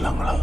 பண்ணிடலாங்களா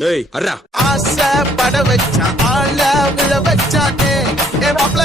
டேய் அர்ரா ஆசை பட வச்சான் ஆள விழ வச்சானே ஏ மாப்ள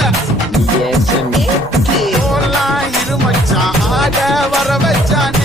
போலாம் இரு மச்சான் ஆட வர வச்சானே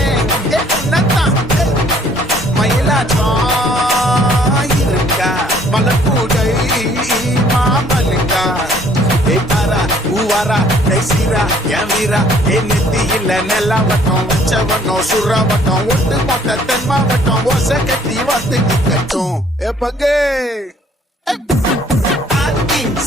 வாரா கைசீரா என் வீரா ஏ நெத்தி இல்ல நெல்லாவட்டம் வச்சவட்டம் சுறாவட்டம் ஒட்டு மொத்த தென் மாவட்டம் ஓசை கட்டி வந்து கட்டும் எப்பகே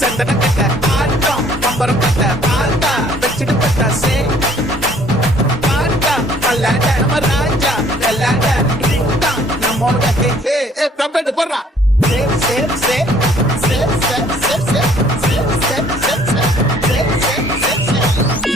சந்தன கட்ட ஆட்டம் பம்பரம் கட்ட ஆட்டா வச்சுட்டு பட்டா சே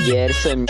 Gerson.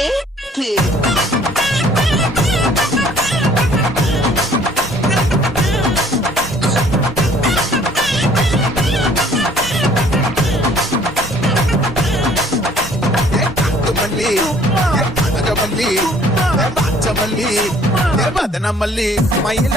మళ్ళీ మళ్ళీ మహిళ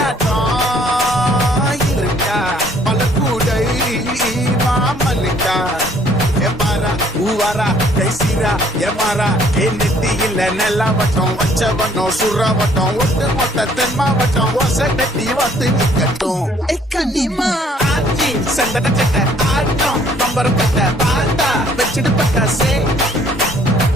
பூவாரா கைசீரா எமாரா என் நெத்தியில் நெல்லாவட்டம் வச்சவட்டம் சுறாவட்டம் ஒட்டு மொத்த தென் மாவட்டம் ஓசை கட்டி வந்து நிற்கட்டும். கண்ணிமா. ஆட்சி சந்தன சட்ட ஆட்டம் பம்பரப்பட்ட பாட்டா வச்சிடுப்பட்ட சே.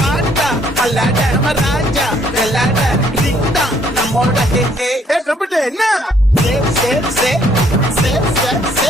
பாட்டா அல்லாட ராஜா வெள்ளாட இதுதான் நம்மோட ஹே ஹே என்ன? சே சே சே சே சே சே.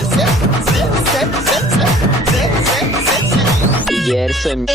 Gerson.